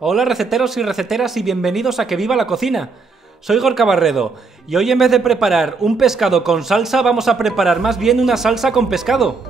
Hola receteros y receteras y bienvenidos a Que Viva la Cocina. Soy Gorka Barredo y hoy en vez de preparar un pescado con salsa vamos a preparar más bien una salsa con pescado.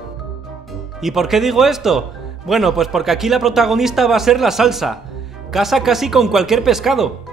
¿Y por qué digo esto? Bueno, pues porque aquí la protagonista va a ser la salsa. Casa casi con cualquier pescado.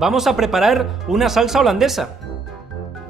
Vamos a preparar una salsa holandesa.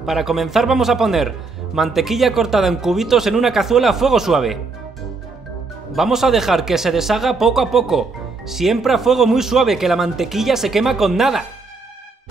Para comenzar vamos a poner mantequilla cortada en cubitos en una cazuela a fuego suave. Vamos a dejar que se deshaga poco a poco, siempre a fuego muy suave que la mantequilla se quema con nada.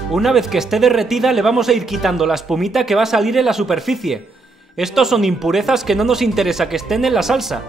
Una vez que esté derretida le vamos a ir quitando la espumita que va a salir en la superficie. Estos son impurezas que no nos interesa que estén en la salsa.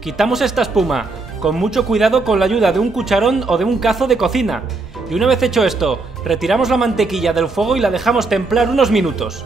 Quitamos esta espuma, con mucho cuidado con la ayuda de un cucharón o de un cazo de cocina, y una vez hecho esto, retiramos la mantequilla del fuego y la dejamos templar unos minutos.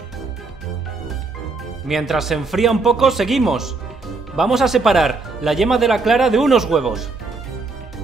Mientras se enfría un poco, seguimos. Vamos a separar la yema de la clara de unos huevos.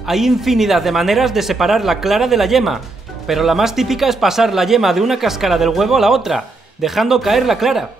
Hay infinidad de maneras de separar la clara de la yema, pero la más típica es pasar la yema de una cáscara del huevo a la otra, dejando caer la clara.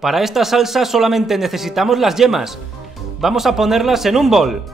Para esta salsa solamente necesitamos las yemas. Vamos a ponerlas en un bol.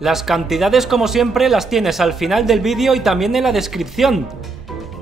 Las cantidades como siempre las tienes al final del vídeo y también en la descripción.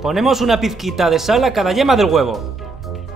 Ponemos una pizquita de sal a cada yema del huevo.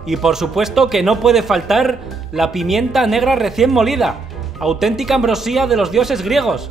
Y por supuesto que no puede faltar la pimienta negra recién molida, auténtica ambrosía de los dioses griegos.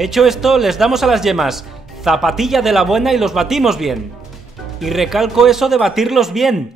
Hecho esto, les damos a las yemas zapatilla de la buena y los batimos bien. Y recalco eso de batirlos bien.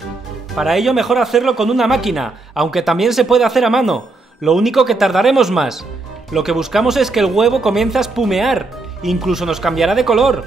Para ello mejor hacerlo con una máquina, aunque también se puede hacer a mano. Lo único que tardaremos más. Lo que buscamos es que el huevo comience a espumear, incluso nos cambiará de color.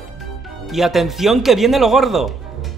Y atención que viene lo gordo.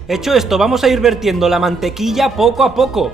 Hecho esto, vamos a ir vertiendo la mantequilla poco a poco.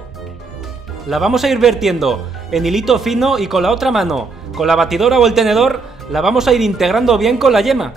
La vamos a ir vertiendo en hilito fino y con la otra mano, con la batidora o el tenedor, la vamos a ir integrando bien con la yema.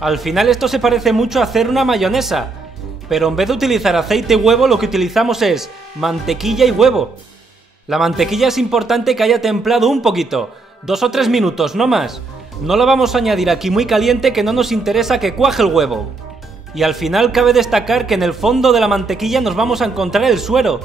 Al final esto se parece mucho a hacer una mayonesa, pero en vez de utilizar aceite y huevo lo que utilizamos es mantequilla y huevo. La mantequilla es importante que haya templado un poquito, Dos o tres minutos, no más. No lo vamos a añadir aquí muy caliente que no nos interesa que cuaje el huevo. Y al final cabe destacar que en el fondo de la mantequilla nos vamos a encontrar el suero,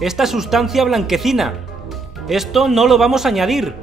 esta sustancia blanquecina. Esto no lo vamos a añadir.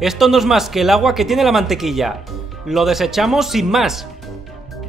Esto no es más que el agua que tiene la mantequilla. Lo desechamos sin más.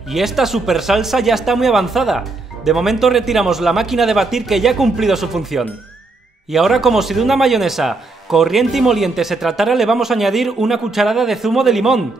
Y esta super salsa ya está muy avanzada. De momento retiramos la máquina de batir que ya ha cumplido su función. Y ahora como si de una mayonesa corriente y moliente se tratara le vamos a añadir una cucharada de zumo de limón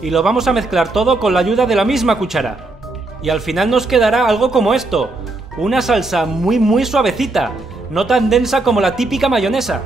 y lo vamos a mezclar todo con la ayuda de la misma cuchara. Y al final nos quedará algo como esto, una salsa muy muy suavecita, no tan densa como la típica mayonesa.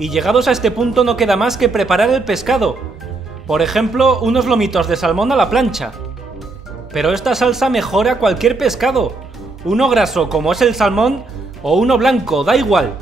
Y llegados a este punto no queda más que preparar el pescado. Por ejemplo, unos lomitos de salmón a la plancha. Pero esta salsa mejora cualquier pescado. Uno graso como es el salmón o uno blanco, da igual.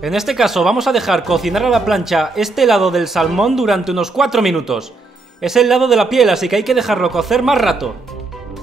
En este caso vamos a dejar cocinar a la plancha este lado del salmón durante unos 4 minutos. Es el lado de la piel, así que hay que dejarlo cocer más rato.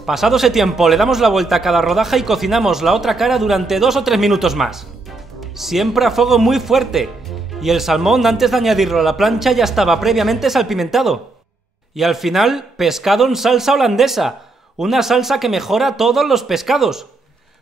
Pasado ese tiempo le damos la vuelta a cada rodaja y cocinamos la otra cara durante 2 o 3 minutos más. Siempre a fuego muy fuerte. Y el salmón antes de añadirlo a la plancha ya estaba previamente salpimentado. Y al final, pescado en salsa holandesa. Una salsa que mejora todos los pescados.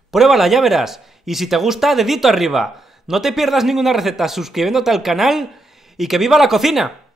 Pruébala, ya verás. Y si te gusta, dedito arriba. No te pierdas ninguna receta suscribiéndote al canal y que viva la cocina.